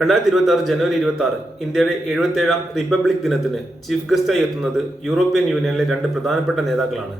രണ്ടായിരത്തി ഇരുപത്തി ആറ് ജനുവരി ഇരുപത്തി ആറ് ഇന്ത്യയുടെ എഴുപത്തേഴാം റിപ്പബ്ലിക് ദിനത്തിന് ചീഫ് ഗസ്റ്റായി എത്തുന്നത് യൂറോപ്യൻ യൂണിയനിലെ രണ്ട് പ്രധാനപ്പെട്ട നേതാക്കളാണ്.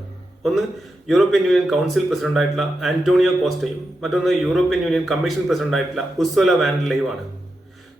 ഒന്ന് യൂറോപ്യൻ യൂണിയൻ കൗൺസിൽ പ്രസിഡന്റായിട്ടുള്ള ആന്റോണിയോ കോസ്റ്റയും മറ്റൊന്ന് യൂറോപ്യൻ യൂണിയൻ കമ്മീഷൻ പ്രസിഡന്റായിട്ടുള്ള ഉസ്വല വാൻഡലയുമാണ്.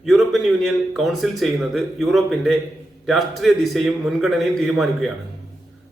യൂറോപ്യൻ യൂണിയൻ കൗൺസിൽ ചെയ്യുന്നത് യൂറോപ്പിന്റെ രാഷ്ട്രീയ ദിശയും മുൻഗണനയും തീരുമാനിക്കുകയാണ്.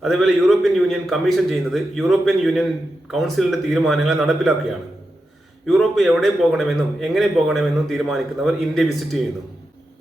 അതേപോലെ യൂറോപ്യൻ യൂണിയൻ കമ്മീഷൻ ചെയ്യുന്നത് യൂറോപ്യൻ യൂണിയൻ കൗൺസിലിന്റെ തീരുമാനങ്ങളെ നടപ്പിലാക്കുകയാണ്. യൂറോപ്പ് എവിടെ പോകണമെന്നും എങ്ങനെ പോകണമെന്നും തീരുമാനിക്കുന്നവർ ഇന്ത്യ വിസിറ്റ് ചെയ്യുന്നു.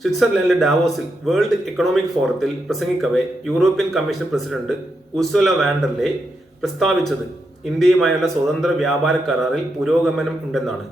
സ്വിറ്റ്സർലൻഡിലെ ഡാവോസിൽ വേൾഡ് എക്കണോമിക് ഫോറത്തിൽ പ്രസംഗിക്കവെ European Commission president Ursula von der Leyen പ്രസ്താവിച്ചത് ഇന്ത്യയുമായുള്ള സ്വതന്ത്ര വ്യാപാര കരാറിൽ പുരോഗമനം ഉണ്ടെന്നാണ്.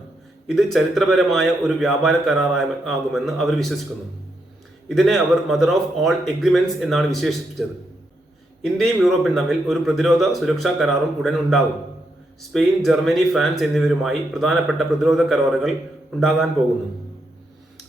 ഇത് ചരിത്രപരമായ ഒരു വ്യാപാര കരാറായ ആകുമെന്ന് അവർ വിശ്വസിക്കുന്നു. ഇതിനെ അവർ മദർ ഓഫ് ഓൾ എഗ്രിമെന്റ്സ് എന്നാണ് വിശേഷിപ്പിച്ചത്. ഇന്ത്യയും യൂറോപ്പും തമ്മിൽ ഒരു പ്രതിരോധ സുരക്ഷാ കരാറും ഉടൻ ഉണ്ടാകും. സ്പെയിൻ ജർമ്മനി ഫ്രാൻസ് എന്നിവരുമായി പ്രധാനപ്പെട്ട പ്രതിരോധ കരാറുകൾ ഉണ്ടാകാൻ പോകുന്നു.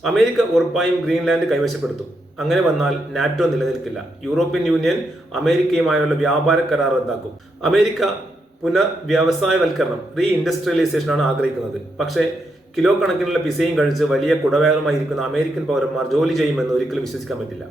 അമേരിക്ക ഉറപ്പായും ഗ്രീൻലാൻഡ് കൈവശപ്പെടുത്തും. അങ്ങനെ വന്നാൽ നാറ്റോ നിലനിൽക്കില്ല. യൂറോപ്യൻ യൂണിയൻ അമേരിക്കയുമായുള്ള വ്യാപാര കരാർ റദ്ദാക്കും. അമേരിക്ക പുനർവ്യവസായവൽക്കരണം റീ ഇൻഡസ്ട്രിയലൈസേഷനാണ് ആഗ്രഹിക്കുന്നത്. പക്ഷേ കിലോ കണക്കിനുള്ള പിസയും കഴിച്ച് വലിയ കുടവേറുമായി ഇരിക്കുന്ന അമേരിക്കൻ പൗരന്മാർ ജോലി ചെയ്യുമെന്ന് ഒരിക്കലും വിശ്വസിക്കാൻ പറ്റില്ല.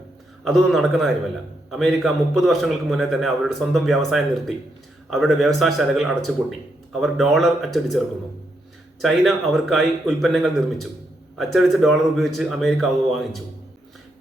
അതൊന്നും നടക്കുന്ന കാര്യമല്ല. അമേരിക്ക മുപ്പത് വർഷങ്ങൾക്ക് മുന്നേ തന്നെ അവരുടെ സ്വന്തം വ്യവസായം നിർത്തി. അവരുടെ വ്യവസായശാലകൾ അടച്ചുപൂട്ടി. അവർ ഡോളർ അച്ചടിച്ചിറക്കുന്നു. ചൈന അവർക്കായി ഉൽപ്പന്നങ്ങൾ നിർമ്മിച്ചു. അച്ചടിച്ച ഡോളർ ഉപയോഗിച്ച് അമേരിക്ക അവ വാങ്ങിച്ചു.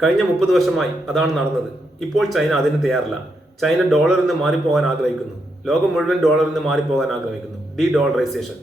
കഴിഞ്ഞ മുപ്പത് വർഷമായി അതാണ് നടന്നത്. ഇപ്പോൾ ചൈന അതിന് തയ്യാറല്ല. ചൈന ഡോളറിൽ നിന്ന് മാറിപ്പോകാൻ ആഗ്രഹിക്കുന്നു. ലോകം മുഴുവൻ ഡോളറിൽ നിന്ന് മാറിപ്പോകാൻ ആഗ്രഹിക്കുന്നു. ഡി ഡോളറൈസേഷൻ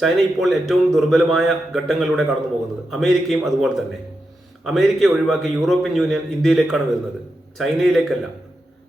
ചൈന ഇപ്പോൾ ഏറ്റവും ദുർബലമായ ഘട്ടങ്ങളിലൂടെ കടന്നു പോകുന്നത് അമേരിക്കയും അതുപോലെ തന്നെ. അമേരിക്കയെ ഒഴിവാക്കി യൂറോപ്യൻ യൂണിയൻ ഇന്ത്യയിലേക്കാണ് വരുന്നത്. ചൈനയിലേക്കല്ല.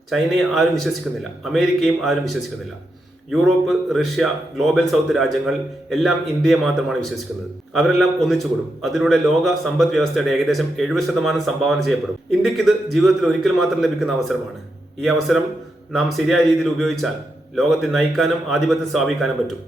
ചൈനയെ ആരും വിശ്വസിക്കുന്നില്ല. അമേരിക്കയും ആരും വിശ്വസിക്കുന്നില്ല. യൂറോപ്പ് റഷ്യ ഗ്ലോബൽ സൗത്ത് രാജ്യങ്ങൾ എല്ലാം ഇന്ത്യയെ മാത്രമാണ് വിശ്വസിക്കുന്നത്. അവരെല്ലാം ഒന്നിച്ചുകൂടും. അതിലൂടെ ലോക സമ്പദ് വ്യവസ്ഥയുടെ ഏകദേശം എഴുപത് ശതമാനം സംഭാവന ചെയ്യപ്പെടും. ഇന്ത്യയ്ക്ക് ഇത് ജീവിതത്തിൽ ഒരിക്കൽ മാത്രം ലഭിക്കുന്ന അവസരമാണ്. ഈ അവസരം നാം ശരിയായ രീതിയിൽ ഉപയോഗിച്ചാൽ ലോകത്തെ നയിക്കാനും ആധിപത്യം സ്ഥാപിക്കാനും പറ്റും.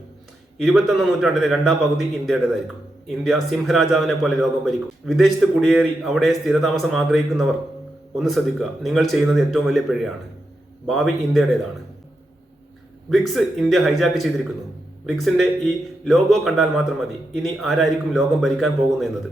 ഇരുപത്തൊന്നാം നൂറ്റാണ്ടിലെ രണ്ടാം പകുതി ഇന്ത്യയുടേതായിരിക്കും. ഇന്ത്യ സിംഹരാജാവിനെ പോലെ ലോകം ഭരിക്കും. വിദേശത്ത് കുടിയേറി അവിടെ സ്ഥിരതാമസം ആഗ്രഹിക്കുന്നവർ ഒന്ന് ശ്രദ്ധിക്കുക. നിങ്ങൾ ചെയ്യുന്നത് ഏറ്റവും വലിയ പിഴയാണ്. ഭാവി ഇന്ത്യയുടേതാണ്. ബ്രിക്സ് ഇന്ത്യ ഹൈജാക്ക് ചെയ്തിരിക്കുന്നു. ബ്രിക്സിന്റെ ഈ ലോഗോ കണ്ടാൽ മാത്രം മതി. ഇനി ആരായിരിക്കും ലോകം ഭരിക്കാൻ പോകുന്നു എന്നത്?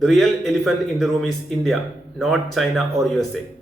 The real elephant in the room is India not China or U S A